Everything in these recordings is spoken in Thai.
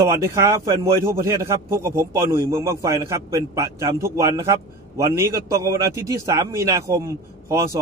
สวัสดีครับ แฟนมวยทั่วประเทศนะครับพบกับผมปอหนุ่ยเมืองบางไฟนะครับ เป็นประจำทุกวันนะครับ วันนี้ก็ตรงกับวันอาทิตย์ที่ 3 มีนาคม พศ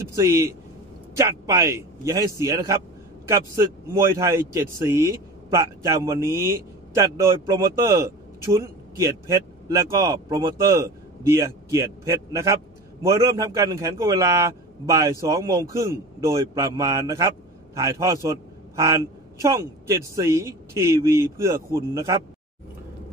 2024 จัดไปอย่าให้เสียนะครับ กับศึกมวยไทย 7 สี ประจำวันนี้ จัดโดยโปรโมเตอร์ ชุนเกียรติเพชร และก็โปรโมเตอร์เดียเกียรติเพชรนะครับมวยเริ่มทำการแข่งขันก็เวลาบ่าย2โมงครึ่งโดยประมาณนะครับ ถ่ายทอดสดผ่าน ช่องเจ็ดสีทีวีเพื่อคุณนะครับ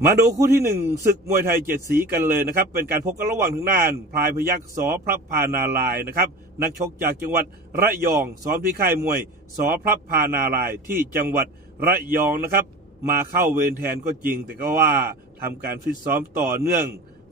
มาดูคู่ที่หนึ่งศึกมวยไทยเจ็ดสีกันเลยนะครับ เป็นการพบกันระหว่างทางด้าน พลายพยักษ์สอพระพานาลายนะครับ นักชกจากจังหวัดระยองซ้อมที่ค่ายมวยสอพระพานาลายที่จังหวัดระยองนะครับ มาเข้าเวรแทนก็จริง แต่ก็ว่าทำการฟิตซ้อมต่อเนื่อง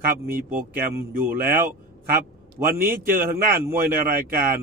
ครับมีโปรแกรมอยู่แล้วครับ วันนี้เจอทางด้านมวยในรายการ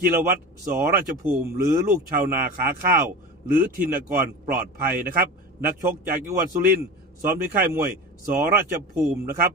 จิรวัตรสอราชภูมิ หรือลูกชาวนาขาข้าว หรือธินกรปลอดภัยนะครับ นักชกจากจังหวัดสุรินทร์ซ้อมที่ค่ายมวยสราชภูมินะครับ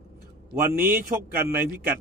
วันนี้ชกกันในพิกัด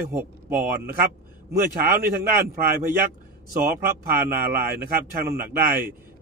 106 ปอนด์นะครับ เมื่อเช้านี้ทางด้านพลายพยักษ์สอพระพานาลายนะครับชั่งน้ำหนักได้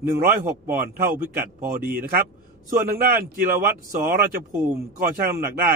106 ปอนด์เท่าพิกัดพอดีนะครับ ส่วนทางด้านจิรวัตรสราชภูมิก็ชั่งน้ำหนักได้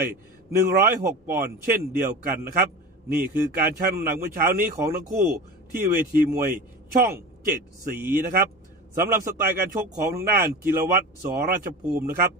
106 ปอนด์เช่นเดียวกันนะครับ นี่คือการชั่งน้ำหนักเมื่อเช้านี้ของทั้งคู่ที่เวทีมวยช่องเจ็ดสีนะครับ สำหรับสไตล์การชกของทางด้านจิรวัตรสราชภูมินะครับ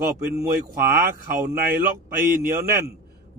ก็เป็นมวยขวาเข่าในล็อกตีเหนียวแน่น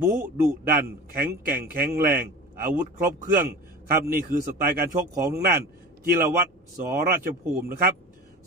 บูดุดัน แข็งแกร่งแข็งแรง อาวุธครบเครื่องครับนี่คือสไตล์การชกของทางด้านจิรวัตรสราชภูมินะครับ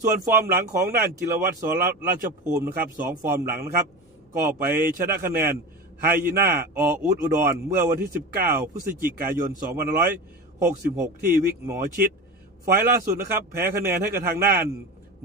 ส่วนฟอร์มหลังของด้านจิรวัตรสราชภูมินะครับสองฟอร์มหลังนะครับ ก็ไปชนะคะแนนไฮยีน่าออุดอุดร เมื่อวันที่ 19 พฤศจิกายน 2566 ที่วิกหมอชิด ไฟล์ล่าสุดนะครับ แพ้คะแนนให้กับทางด้าน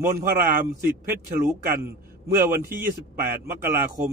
มนพรรามสิทธิเพชรฉลูกัน เมื่อวันที่ 28 มกราคม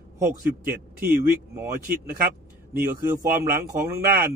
2567 ที่วิกหมอชิดนะครับ นี่ก็คือฟอร์มหลังของทางด้าน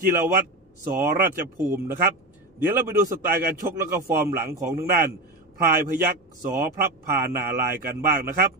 จิรวัตรสราชภูมินะครับ เดี๋ยวเราไปดูสไตล์การชกแล้วก็ฟอร์มหลังของทางด้านพลายพยักษ์สอพระพานาลายกันบ้างนะครับ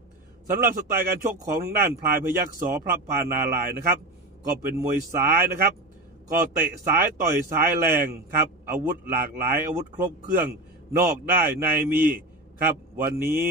สำหรับสไตล์การชกของทางด้านพลายพยักษ์สอพระพานาลายนะครับ ก็เป็นมวยซ้ายนะครับ ก็เตะซ้ายต่อยซ้ายแรงครับ อาวุธหลากหลายอาวุธครบเครื่อง นอกได้ในมีครับ วันนี้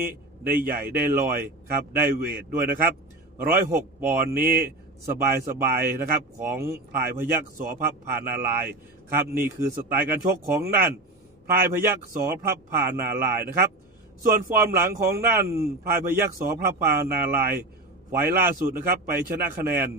ได้ใหญ่ได้ลอยครับ ได้เวทด้วยนะครับร้อยหกปอนด์นี้สบายสบายนะครับของพลายพยักษ์สอพระพานาลายครับนี่คือสไตล์การชกของด้านพลายพยักษ์สอพระพานาลายนะครับ ส่วนฟอร์มหลังของด้านพลายพยักษ์สอพระพานาลายไฟล่าสุดนะครับ ไปชนะคะแนน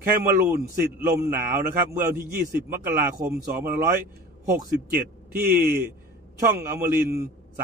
แคมารูนสิทธิ์ลมหนาวนะครับ เมื่อวันที่ 20 มกราคม 2567 ที่ช่องอมริน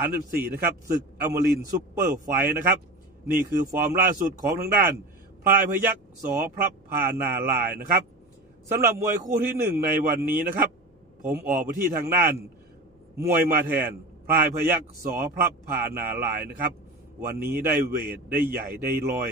34 นะครับศึกอมรินซุปเปอร์ไฟนะครับ นี่คือฟอร์มล่าสุดของทางด้านพลายพยักษ์สอพระพานาลายนะครับสำหรับมวยคู่ที่หนึ่งในวันนี้นะครับ ผมออกไปที่ทางด้าน มวยมาแทนพลายพยักษ์สอพระพานาลายนะครับ วันนี้ได้เวทได้ใหญ่ได้ลอย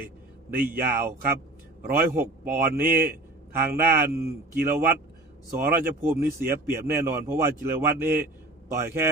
ได้ยาวครับ ร้อยหกปอนด์นี้ทางด้านจิรวัตรสราชภูมินี่เสียเปรียบแน่นอน เพราะว่าจิรวัตรนี่ต่อยแค่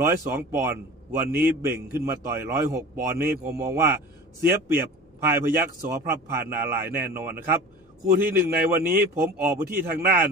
ร้อยสองปอนด์วันนี้เบ่งขึ้นมาต่อยร้อยหกปอนด์นี่ผมมองว่าเสียเปรียบพายพยักษ์สอพระพานาลายแน่นอนนะครับ คู่ที่หนึ่งในวันนี้ผมออกไปที่ทางด้าน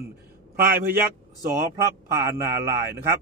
พายพยักษ์สอพระพานาลายนะครับ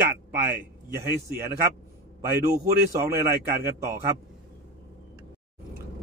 จัดไปอย่าให้เสียนะครับ ไปดูคู่ที่สองในรายการกันต่อครับ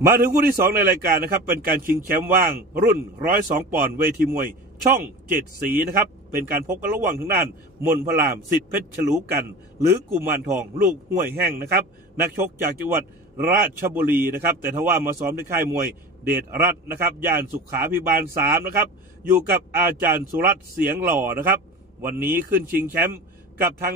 มาถึงคู่ที่ 2 ในรายการนะครับ เป็นการชิงแชมป์ว่างรุ่น 102 ปอนด์เวทีมวย ช่องเจ็ดสีนะครับ เป็นการพบกันระหว่างทางด้าน มนพลามสิทธิเพชรฉลูกัน หรือกุมารทองลูกห้วยแห้งนะครับ นักชกจากจังหวัดราชบุรีนะครับ แต่ทว่ามาซ้อมที่ค่ายมวยเดชรัตน์นะครับย่านสุขาพิบาล3นะครับ อยู่กับอาจารย์สุรัตน์เสียงหล่อนะครับ วันนี้ขึ้นชิงแชมป์กับทาง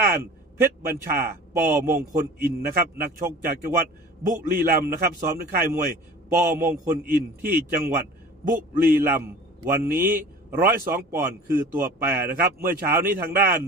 ด้านเพชรบัญชาปอมงคลอินนะครับ นักชกจากจังหวัด บุรีรัมย์นะครับ ซ้อมที่ค่ายมวย ปอมงคลอินที่จังหวัดบุรีรัมย์วันนี้ร้อยสองปอนด์คือตัวแปรนะครับ เมื่อเช้านี้ทางด้าน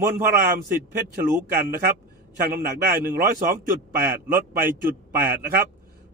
มนพรามสิทธิเพชรฉลูกันนะครับชั่งน้ำหนักได้ 102.8 ลดไปจุด8นะครับ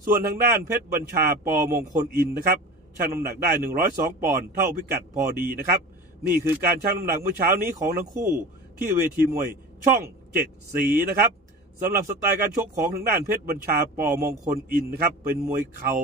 ส่วนทางด้านเพชรบัญชาปอมงคลอินนะครับชั่งน้ำหนักได้ 102 ปอนด์เท่าพิกัดพอดีนะครับ นี่คือการชั่งน้ำหนักเมื่อเช้านี้ของทั้งคู่ที่เวทีมวยช่องเจ็ดสีนะครับ สำหรับสไตล์การชกของทางด้านเพชรบัญชาปอมงคลอินนะครับ เป็นมวยเขา่า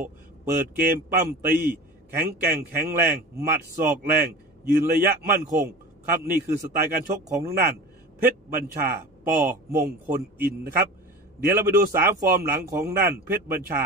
เปิดเกมปั้มตี แข็งแกร่งแข็งแรง หมัดศอกแรง ยืนระยะมั่นคง ครับนี่คือสไตล์การชกของทางด้าน เพชรบัญชาปอมงคลอินนะครับ เดี๋ยวเราไปดูสามฟอร์มหลังของด้านเพชรบัญชา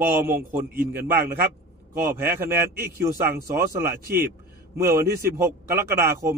ปอมงคลอินกันบ้างนะครับ ก็แพ้คะแนนอีคิวสั่งสอสละชีพ เมื่อวันที่ 16 กรกฎาคม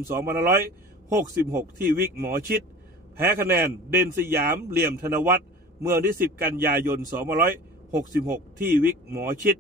2566 ที่วิกหมอชิด แพ้คะแนนเด่นสยามเหลี่ยมธนวัฒน์เมื่อวันที่ 10 กันยายน 2566 ที่วิกหมอชิต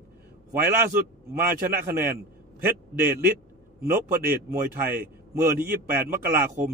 ไฟต์ล่าสุดมาชนะคะแนน เพชรเดชฤทธิ์นพเดชมวยไทย เมื่อวันที่ 28 มกราคม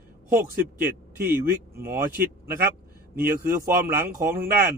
2567 ที่วิกหมอชิตนะครับ นี่ก็คือฟอร์มหลังของทางด้าน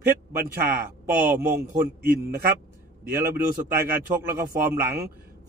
เพชรบัญชาปอมงคลอินนะครับ เดี๋ยวเราไปดูสไตล์การชกแล้วก็ฟอร์มหลัง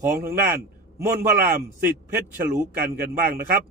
ของทางด้าน มนพรามสิทธิเพชรฉลูกันกันบ้างนะครับ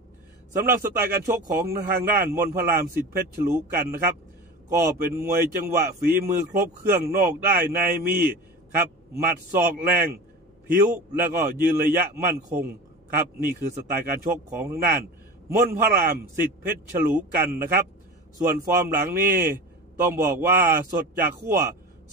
สำหรับสไตล์การชกของทางด้านมนพระรามสิทธิเพชรฉลูกันนะครับ ก็เป็นมวยจังหวะฝีมือครบเครื่องนอกได้ในมีครับหมัดศอกแรง ผิวแล้วก็ยืนระยะมั่นคงครับนี่คือสไตล์การชกของทางด้าน มนพระรามสิทธิเพชรฉลูกันนะครับ ส่วนฟอร์มหลังนี่ต้องบอกว่าสดจากขั้ว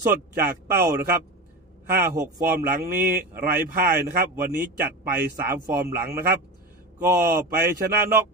สดจากเต้านะครับห้าหกฟอร์มหลังนี้ไร้พ่ายนะครับ วันนี้จัดไปสามฟอร์มหลังนะครับ ก็ไปชนะนอก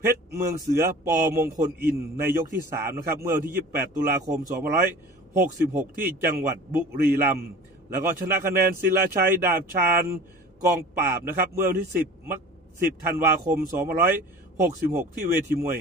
เพชรเมืองเสือปอมงคลอินในยกที่ 3 นะครับ เมื่อวันที่ 28 ตุลาคม 2566 ที่จังหวัดบุรีรัมย์แล้วก็ชนะคะแนนศิลาชัยดาบชาญกองปราบนะครับ เมื่อวันที่ 10มก10ธันวาคม 2566 ที่เวทีมวย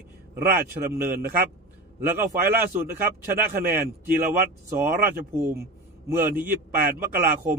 ราชดำเนินนะครับ แล้วก็ไฟล์ล่าสุดนะครับ ชนะคะแนนจิรวัตรสราชภูมิ เมื่อวันที่ 28 มกราคม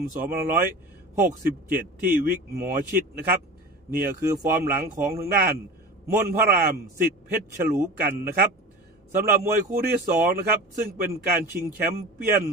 2567 ที่วิกหมอชิดนะครับ นี่ยคือฟอร์มหลังของทางด้าน มนพระรามสิทธิเพชรฉลูกันนะครับสำหรับมวยคู่ที่2นะครับซึ่งเป็นการชิงแชมป์เปี้ยน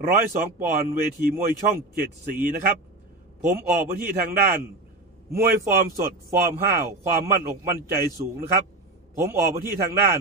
102ปอนด์เวทีมวยช่องเจ็ดสีนะครับ ผมออกไปที่ทางด้าน มวยฟอร์มสดฟอร์มห้าว ความมั่นอกมั่นใจสูงนะครับ ผมออกไปที่ทางด้าน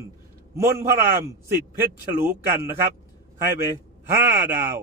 มนพระรามสิทธิเพชรฉลูกันนะครับ ให้ไป 5 ดาว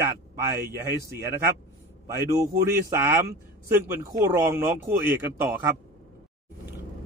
จัดไปอย่าให้เสียนะครับ ไปดูคู่ที่ 3 ซึ่งเป็นคู่รองน้องคู่เอกกันต่อครับ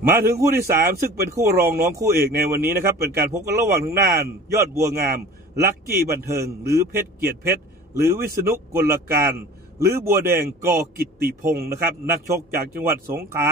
มาถึงคู่ที่ 3 ซึ่งเป็นคู่รองน้องคู่เอกในวันนี้นะครับ เป็นการพบกันระหว่างทางด้าน ยอดบัวงาม ลักกี้บันเทิง หรือเพชรเกียรติเพชร หรือวิษณุกลการ หรือบัวแดงกอกิตติพงศ์นะครับ นักชกจากจังหวัดสงขลา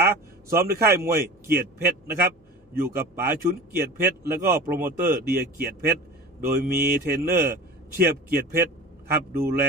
ซ้อมในค่ายมวยเกียรติเพชรนะครับ อยู่กับป๋าชุนเกียรติเพชร แล้วก็โปรโมเตอร์เดียเกียรติเพชร โดยมีเทรนเนอร์เชียบเกียรติเพชรครับดูแล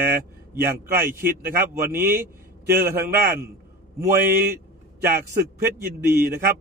อย่างใกล้ชิดนะครับ วันนี้ เจอกับทางด้าน มวยจากศึกเพชรยินดีนะครับ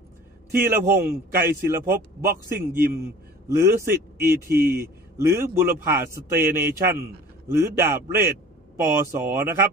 ทีละพงศ์ไกรศิลภพบ็อกซิ่งยิม หรือสิทธิ์อีทีหรือบุรพาสเตเนชั่น หรือดาบเลดปอสอนะครับ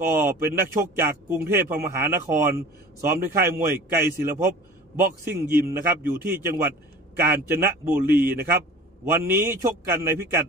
ก็เป็นนักชกจากกรุงเทพมหานคร ซ้อมที่ค่ายมวยไกรศิลภพบ็อกซิ่งยิมนะครับ อยู่ที่จังหวัดกาญจนบุรีนะครับ วันนี้ชกกันในพิกัด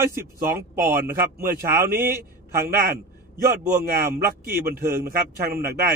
112 ปอนด์นะครับ เมื่อเช้านี้ทางด้าน ยอดบัวงามลักกี้บันเทิงนะครับชั่งน้ำหนักได้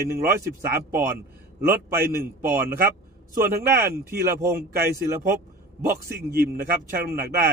113 ปอนด์ลดไป 1 ปอนด์นะครับ ส่วนทางด้านทีละพงศ์ไกรศิลภพบ็อกซิ่งยิมนะครับชั่งน้ำหนักได้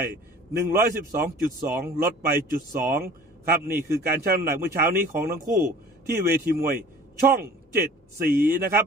112.2 ลดไปจุด2ครับนี่คือการชั่งน้ำหนักเมื่อเช้านี้ของทั้งคู่ ที่เวทีมวยช่อง 7 สีนะครับ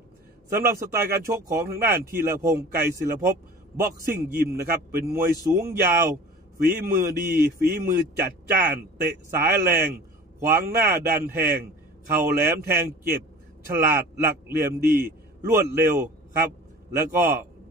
สำหรับสไตล์การชกของทางด้านทีละพงศ์ไกรศิลภพบ็อกซิ่งยิมนะครับเป็นมวยสูงยาว ฝีมือดี ฝีมือจัดจ้าน เตะซ้ายแรง วางหน้าดันแทง เข่าแหลมแทงเจ็บ ฉลาดหลักเหลี่ยมดี รวดเร็วครับ แล้วก็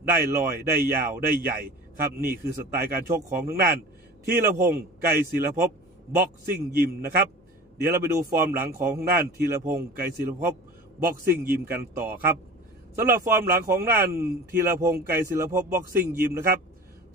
ได้ลอยได้ยาวได้ใหญ่ครับนี่คือสไตล์การชกของทางด้านทีละพงศ์ไกรศิลภพบ็อกซิ่งยิมนะครับ เดี๋ยวเราไปดูฟอร์มหลังของทางด้านทีละพงศ์ไกรศิลภพบ็อกซิ่งยิมกันต่อครับสำหรับฟอร์มหลังของด้านทีละพงศ์ไกรศิลภพบ็อกซิ่งยิมนะครับ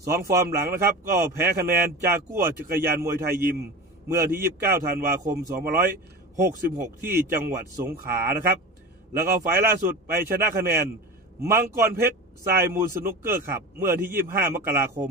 สองฟอร์มหลังนะครับ ก็แพ้คะแนนจากกัวจักรยานมวยไทยยิม เมื่อที่ 29 ธันวาคม 2566 ที่จังหวัดสงขลานะครับ แล้วก็ไฟต์ล่าสุดไปชนะคะแนน มังกรเพชรทรายมูลสนุกเกอร์คลับ เมื่อที่ 25 มกราคม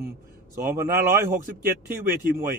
2567 ที่เวทีมวย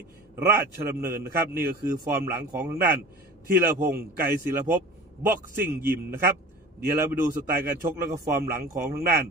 ราชดำเนินนะครับ นี่ก็คือฟอร์มหลังของทางด้านทีละพงศ์ไกรศิลภพบ็อกซิ่งยิมนะครับ เดี๋ยวเราไปดูสไตล์การชกแล้วก็ฟอร์มหลังของทางด้าน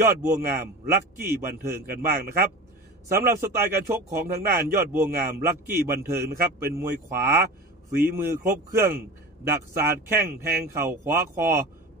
ยอดบัวงามลักกี้บันเทิงกันบ้างนะครับ สำหรับสไตล์การชกของทางด้านยอดบัวงามลักกี้บันเทิงนะครับเป็นมวยขวา ฝีมือครบเครื่อง ดักศาสตร์แข้งแทงเข่าขวาคอ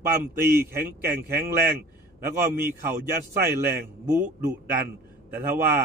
ปั้มตีแข็งแกร่งแข็งแรง แล้วก็มีเข่ายัดไส้แรงบุดุดัน แต่ถ้าว่า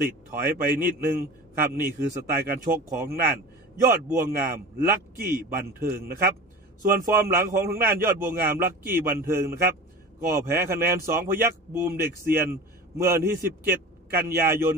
ติดถอยไปนิดนึงครับนี่คือสไตล์การชกของทางด้าน ยอดบัวงามลักกี้บันเทิงนะครับส่วนฟอร์มหลังของทางด้านยอดบัวงามลักกี้บันเทิงนะครับก็แพ้คะแนน 2 พยักบูมเด็กเซียน เมื่อวันที่ 17 กันยายน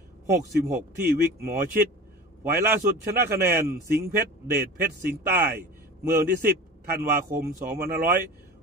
2566 ที่วิกหมอชิตไฟต์ล่าสุดชนะคะแนนสิงเพชรเดชเพชรสิงใต้ เมื่อวันที่ 10 ธันวาคม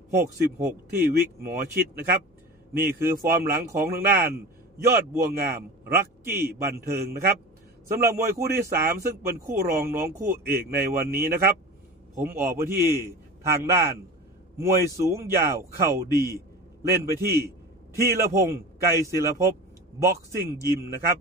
2566 ที่วิกหมอชิตนะครับ นี่คือฟอร์มหลังของทางด้าน ยอดบัวงามลักกี้บันเทิงนะครับสำหรับมวยคู่ที่ 3 ซึ่งเป็นคู่รองน้องคู่เอกในวันนี้นะครับ ผมออกไปที่ทางด้าน มวยสูงยาวเข่าดี เล่นไปที่ทีละพงศ์ไกรศิลภพ บ็อกซิ่งยิมนะครับ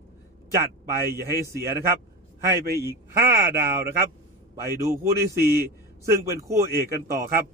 จัดไปอย่าให้เสียนะครับ ให้ไปอีก 5 ดาวนะครับ ไปดูคู่ที่ 4 ซึ่งเป็นคู่เอกกันต่อครับ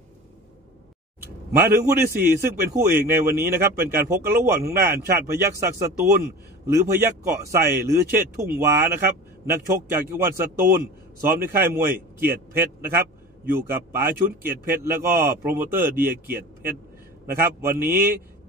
มาถึงคู่ที่ 4 ซึ่งเป็นคู่เอกในวันนี้นะครับ เป็นการพบกันระหว่างทางด้านชาติพยักษ์ศักสตูล หรือพยักษ์เกาะใส่หรือเชษทุ่งวานะครับ นักชกจากจังหวัดสตูลซ้อมในค่ายมวยเกียรติเพชรนะครับอยู่กับป๋าชุนเกียรติเพชรแล้วก็โปรโมเตอร์เดียเกียรติเพชรนะครับ วันนี้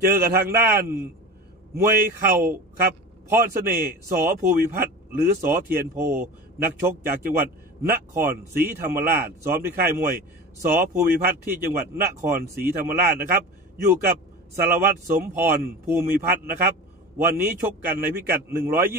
เจอกับทางด้าน มวยเข่าครับพรเสน่ห์สอภูมิพัฒน์หรือสอเทียนโพ นักชกจากจังหวัดนครศรีธรรมราชซ้อมที่ค่ายมวยสอภูมิพัฒน์ที่จังหวัดนครศรีธรรมราชนะครับ อยู่กับสารวัตรสมพรภูมิพัฒน์นะครับ วันนี้ชกกันในพิกัด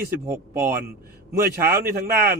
126 ปอนด์เมื่อเช้านี้ทางด้าน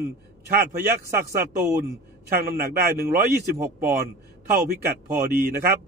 ชาติพยักษ์ศักสตูลช่างน้ำหนักได้ 126 ปอนด์เท่าพิกัดพอดีนะครับ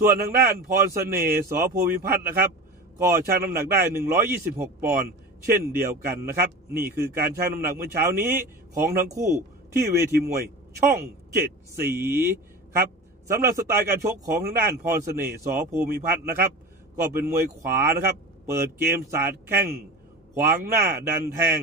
ส่วนทางด้านพรเสน่ห์สอภูมิพัฒน์นะครับ ก็ชั่งน้ำหนักได้ 126 ปอนด์เช่นเดียวกันนะครับ นี่คือการชั่งน้ำหนักเมื่อเช้านี้ของทั้งคู่ที่เวทีมวยช่องเจ็ดสีครับสำหรับสไตล์การชกของทางด้านพรเสน่ห์สอภูมิพัฒน์นะครับ ก็เป็นมวยขวานะครับ เปิดเกมสาดแข้งขวางหน้าดันแทง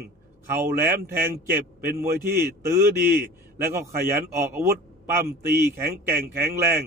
เข่าแหลมแทงเจ็บเป็นมวยที่ตื้อดี และก็ขยันออกอาวุธ ปั้มตีแข็งแกร่งแข็งแรง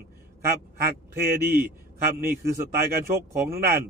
ครับหักเทดีครับนี่คือสไตล์การชกของทางด้าน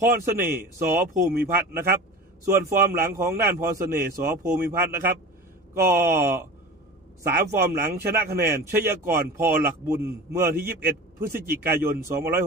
พรเสน่ห์สอภูมิพัฒน์นะครับ ส่วนฟอร์มหลังของด้านพรเสน่ห์สอภูมิพัฒน์นะครับ ก็สามฟอร์มหลังชนะคะแนนชยกรพอหลักบุญ เมื่อที่ 21 พฤศจิกายน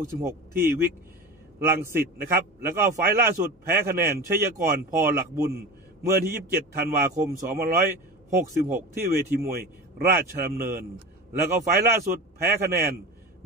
2566 ที่วิกลังสิตนะครับ แล้วก็ไฟล์ล่าสุดแพ้คะแนนชยกรพอหลักบุญ เมื่อที่ 27 ธันวาคม 2566 ที่เวทีมวยราชดำเนิน แล้วก็ไฟล์ล่าสุดแพ้คะแนน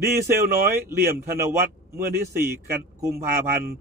ดีเซลน้อยเหลี่ยมธนวัฒน์เมื่อที่ 4 กันกุมภาพันธ์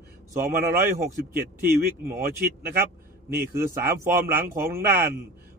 2567 ที่วิกหมอชิดนะครับ นี่คือ 3 ฟอร์มหลังของทางด้าน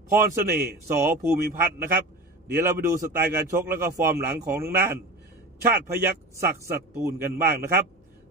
พรเสน่ห์สอภูมิพัฒน์นะครับ เดี๋ยวเราไปดูสไตล์การชกแล้วก็ฟอร์มหลังของทางด้าน ชาติพยักศักดิ์สตูลกันบ้างนะครับ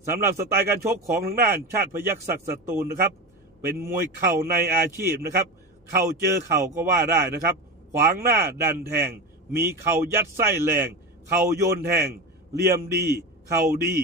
สำหรับสไตล์การชกของทางด้าน ชาติพยักศักดิ์สตูลนะครับ เป็นมวยเข่าในอาชีพนะครับ เข่าเจอเข่าก็ว่าได้นะครับ ขวางหน้าดันแทง มีเข่ายัดไส้แรง เข่าโยนแทงเหลี่ยมดี เข่าดี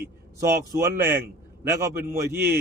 ศอกสวนแรง แล้วก็เป็นมวยที่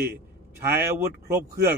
ใช้อาวุธครบเครื่อง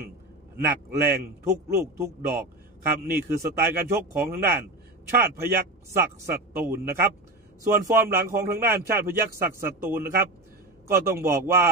หนักแรงทุกลูกทุกดอก ครับนี่คือสไตล์การชกของทางด้าน ชาติพยักศักดิ์สตูลนะครับ ส่วนฟอร์มหลังของทางด้านชาติพยักศักดิ์สตูลนะครับ ก็ต้องบอกว่า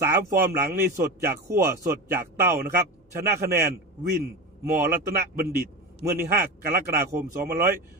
สามฟอร์มหลังนี่สดจากขั้วสดจากเตานะครับ ชนะคะแนนวินมอรัตนบัณฑิต เมื่อที่ 5 กรกฎาคม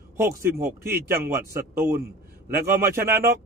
2566 ที่จังหวัดสตูล แล้วก็มาชนะนก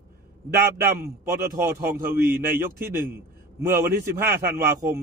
ดาบดำปตททองทวีในยกที่ 1 เมื่อวันที่ 15 ธันวาคม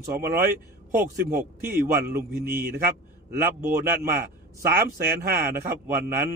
2566 ที่วันลุมพินีนะครับ รับโบนัสมา 3 5 0 0 0นะครับ วันนั้น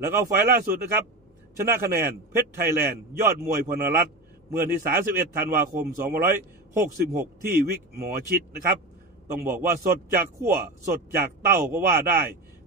แล้วก็ไฟล์ล่าสุดนะครับ ชนะคะแนนเพชรไทยแลนด์ ยอดมวยพลรัตน์เมื่อที่ 31 ธันวาคม 2566 ที่วิกหมอชิดนะครับ ต้องบอกว่าสดจากขั้วสดจากเต้าก็ว่าได้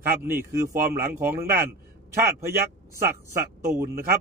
ครับนี่คือฟอร์มหลังของทางด้าน ชาติพยักศักสตูลนะครับ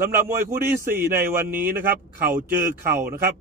สำหรับมวยคู่ที่ 4 ในวันนี้นะครับ เข่าเจอเข่านะครับ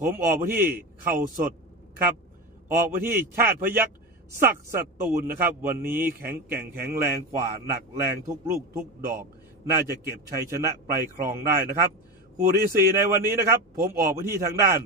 ผมออกไปที่เข่าสดครับ ออกไปที่ชาติพยักศักสตูลนะครับ วันนี้แข็งแกร่งแข็งแรงกว่าหนักแรงทุกลูกทุกดอก น่าจะเก็บชัยชนะไปครองได้นะครับ คู่ที่ 4 ในวันนี้นะครับ ผมออกไปที่ทางด้าน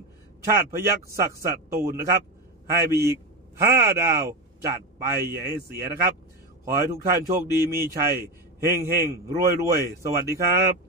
ชาติพยักศักสตูลนะครับ ให้ไปอีก 5 ดาวจัดไปอย่าให้เสียนะครับ ขอให้ทุกท่านโชคดีมีชัยเฮงเฮงรวยรวยสวัสดีครับ